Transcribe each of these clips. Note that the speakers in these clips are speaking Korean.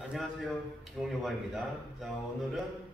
안녕하세요. 기동요가입니다. 자, 오늘은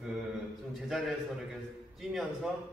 그 좀 제자리에서 이렇게 뛰면서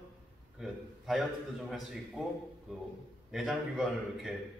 그 다이어트도 좀 할 수 있고 그 내장 기관을 이렇게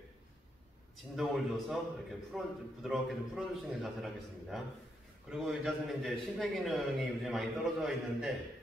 진동을 줘서 이렇게 풀어 부드럽게 좀 풀어줄 수 있는 자세를 하겠습니다. 그리고 이 자세는 이제 심폐 기능이 요즘 많이 떨어져 있는데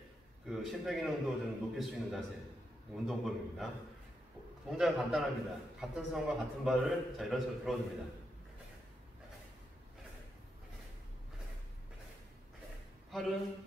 그 심폐 기능도 좀 높일 수 있는 자세 운동법입니다. 동작은 간단합니다. 같은 손과 같은 발을 자 이런 식으로 들어줍니다. 팔은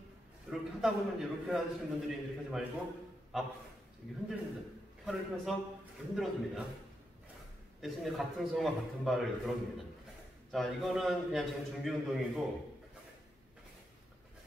이렇게 하다 보면 이렇게 하시는 분들이 이렇게 하지 말고 앞 여기 흔들립니다. 팔을 펴서 흔들어줍니다. 대신에 같은 손과 같은 발을 들어줍니다. 자 이거는 그냥 지금 준비 운동이고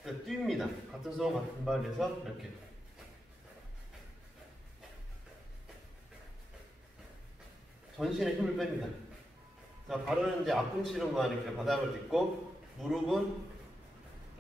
뜁니다. 같은 손과 같은 발에서 이렇게 전신에 힘을 뺍니다. 자 발은 이제 앞꿈치로만 이렇게 바닥을 딛고 무릎은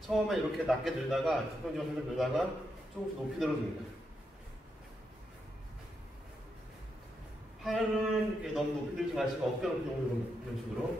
처음에 이렇게 낮게 들다가 뒤꿈치가 살짝 들다가 조금씩 높이 들어줍니다. 팔은 이렇게 너무 높이 들지 마시고 어깨 높이 정도 이런 식으로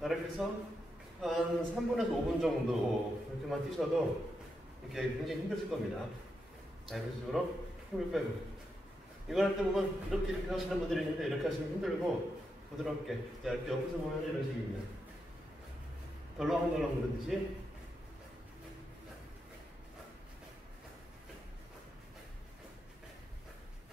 자, 이렇게 해서 한 3분에서 5분 정도 이렇게만 뛰셔도 이렇게 굉장히 힘드실 겁니다. 자, 이런 식으로 힘을 빼고 이걸 할 때 보면 이렇게 이렇게 하시는 분들이 있는데 이렇게 하시면 힘들고 부드럽게 자 이렇게 옆에서 보면 이런 식입니다. 덜렁덜렁 그러듯이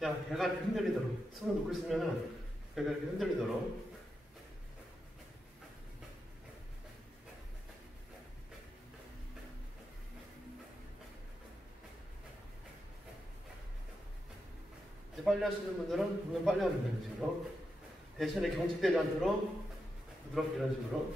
자 배가 이렇게 흔들리도록 손을 놓고 있으면은 배가 이렇게 흔들리도록 이제 빨리 하시는 분들은 물론 빨리 하면 되는 식으로 대신에 경직되지 않도록 부드럽게 이런 식으로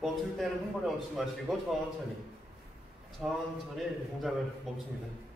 멈출 때는 한 번에 멈추지 마시고 천천히 천천히 동작을 멈춥니다.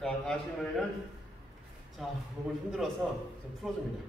자, 다 하시면은 자, 몸을 힘들어서 좀 풀어줍니다.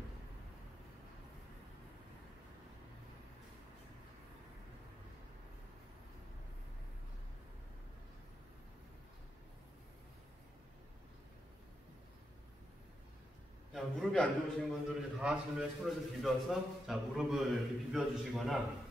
자, 무릎이 안 좋으신 분들은 다 하시면 좀 비벼서 자, 무릎을 이렇게 비벼주시거나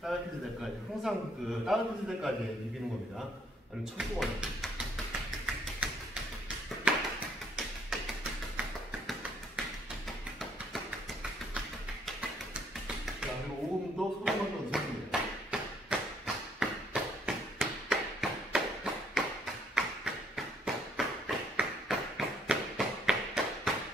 따뜻해질 때까지 항상 그 따뜻해질 때까지 비비는 겁니다. 아니면 척수거나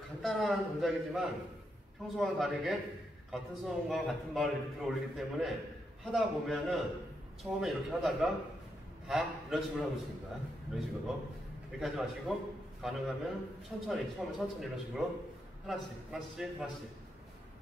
간단한 동작이지만 평소와 다르게 같은 손과 같은 발을 이렇게 들어 올리기 때문에 하다 보면은 처음에 이렇게 하다가 다 이런 식으로 하고 있습니다. 이런 식으로. 이렇게 하지 마시고 가능하면 천천히, 처음에 천천히 이런 식으로 하나씩, 하나씩, 하나씩.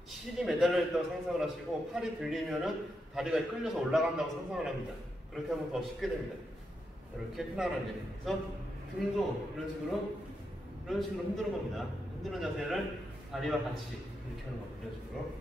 실이 매달려 있다고 상상을 하시고 팔이 들리면은 다리가 끌려서 올라간다고 상상을 합니다. 그렇게 하면 더 쉽게 됩니다. 이렇게 편안하게. 그래서 등도 이런 식으로 이런 식으로 흔드는 겁니다. 흔드는 자세를 다리와 같이 이렇게 하는. 이런 식으로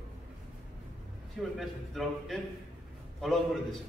힘을 빼서 부드럽게 덜렁거리듯이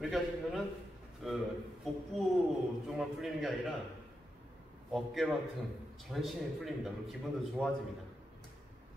이렇게 하시면은 그 복부 쪽만 풀리는 게 아니라 어깨와 등 전신이 풀립니다. 그리고 기분도 좋아집니다.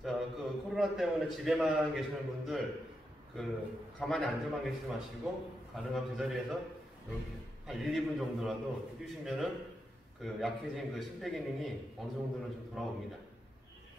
자, 그 코로나 때문에 집에만 계시는 분들 그 가만히 앉아만 계시지 마시고 가능하면 제자리에서 이렇게 한 1, 2분 정도라도 뛰시면은 그 약해진 그 심폐 기능이 어느 정도는 좀 돌아옵니다.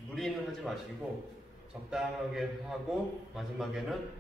무리는 하지 마시고 적당하게 하고 마지막에는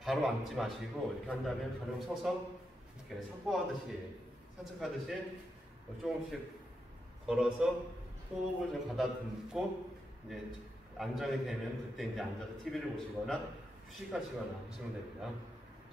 바로 앉지 마시고 이렇게 한다면 가령 서서 이렇게 삭보하듯이 산책하듯이 조금씩 걸어서 호흡을 좀 가다듬고 이제 안정이 되면 그때 이제 앉아서 TV를 보시거나 휴식하시거나 하시면 됩니다.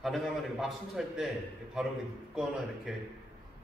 가능하면 막 숨 찰 때 바로 이렇게 눕거나 이렇게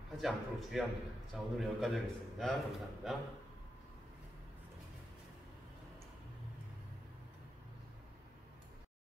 하지 않도록 주의합니다. 자, 오늘은 여기까지 하겠습니다. 감사합니다.